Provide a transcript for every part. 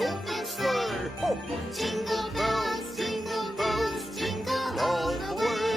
open sleigh. Ho! Jingle bells, jingle bells, jingle all the way.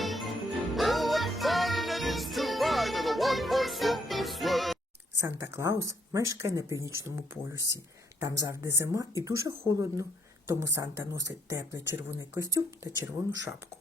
Oh, what fun it is to ride in a one-horse open sleigh. Санта Клаус мешкає на північному полюсі. Там завжди зима і дуже холодно, тому Санта носить теплий червоний костюм та червону шапку.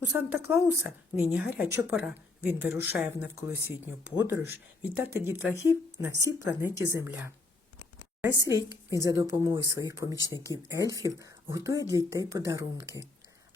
У Санта Клауса нині гаряча пора. Він вирушає в навколосвітню подорож вітати дітлахів на всій планеті Земля. Весь рік він за допомогою своїх помічників ельфів готує для дітей подарунки.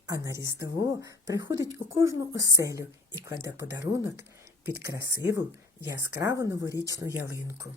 А на Різдво приходить у кожну оселю і кладе подарунок під красиву яскраву новорічну ялинку.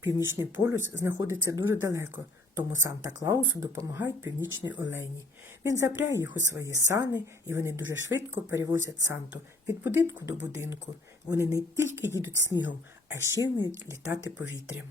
Північний полюс знаходиться дуже далеко, тому Санта Клаусу допомагають північні олені. Він запряє їх у свої сани, і вони дуже швидко перевозять Санту від будинку до будинку. Вони не тільки їдуть снігом, а ще вміють літати повітрям.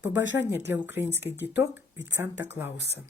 Побажання для українських діток від Санта Клауса.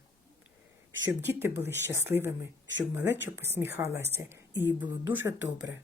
Щоб діти були щасливими, щоб малеча посміхалася і їй було дуже добре.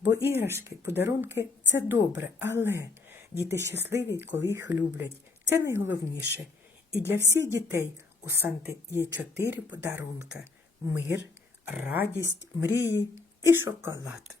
Бо іграшки, подарунки це добре, але діти щасливі, коли їх люблять. Це найголовніше. І для всіх дітей у Санти є чотири подарунка: мир, радість, мрії і шоколад.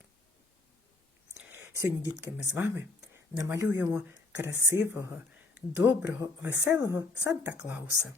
Сьогодні, дітки, ми з вами намалюємо красивого, доброго, веселого Санта Клауса.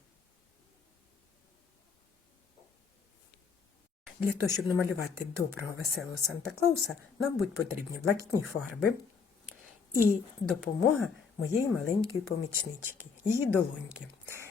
Для того, щоб намалювати доброго веселого Санта Клауса, нам будуть потрібні блакитні фарби і допомога моєї маленької помічнички, її долоньки.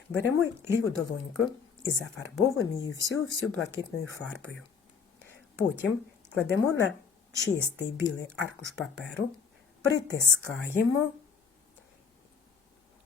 Беремо ліву долоньку і зафарбовуємо її всю-всю блакитною фарбою. Потім кладемо на чистий білий аркуш паперу, притискаємо,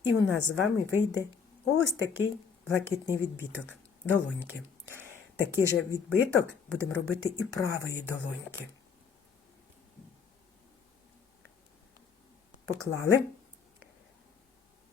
і у нас з вами вийде ось такий блакитний відбіток долоньки. Такий же відбиток будемо робити і правої долоньки. Поклали,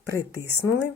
притиснули.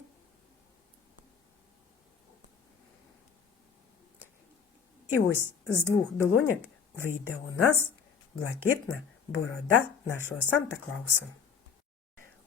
І ось з двох долоняк вийде у нас блакитна борода нашого Санта Клауса.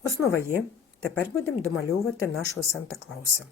Основа є. Тепер будемо домальовувати нашого Санта Клауса.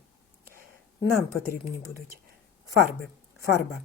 Нам потрібні будуть фарби. Фарба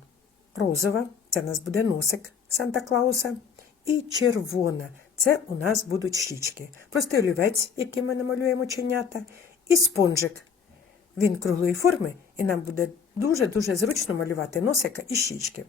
розова, це у нас буде носик Санта Клауса. І червона це у нас будуть щічки. Простий олівець, яким ми намалюємо ченята, і спонжик. Він круглої форми, і нам буде дуже-дуже зручно малювати носика і щічки.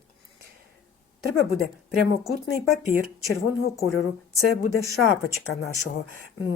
Треба буде прямокутний папір червоного кольору. Це буде шапочка нашого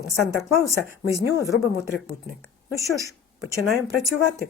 Санта Клауса. Ми з нього зробимо трикутник. Ну що ж, починаємо працювати.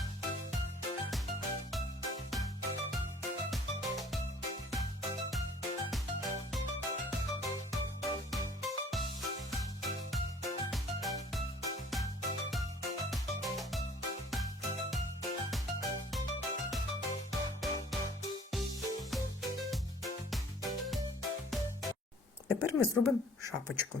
Тепер ми зробимо шапочку.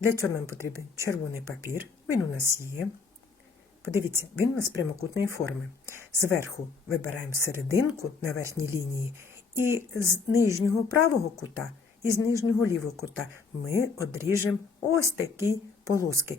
Для цього нам потрібен червоний папір, він у нас є. Подивіться, він у нас прямокутної форми. Зверху вибираємо серединку на верхній лінії, і з нижнього правого кута і з нижнього лівого кута ми одріжемо ось такі полоски.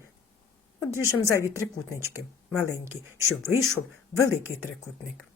Одріжемо зайві трикутнички маленькі, щоб вийшов великий трикутник.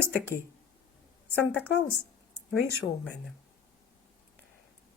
Ось такий Санта Клаус вийшов у мене.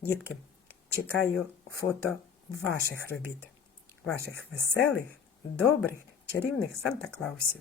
Дітки, чекаю фото ваших робіт, ваших веселих, добрих, чарівних Санта Клаусів.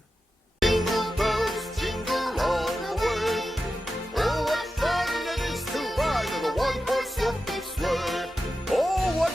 Oh,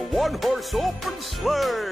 a one-horse open sleigh.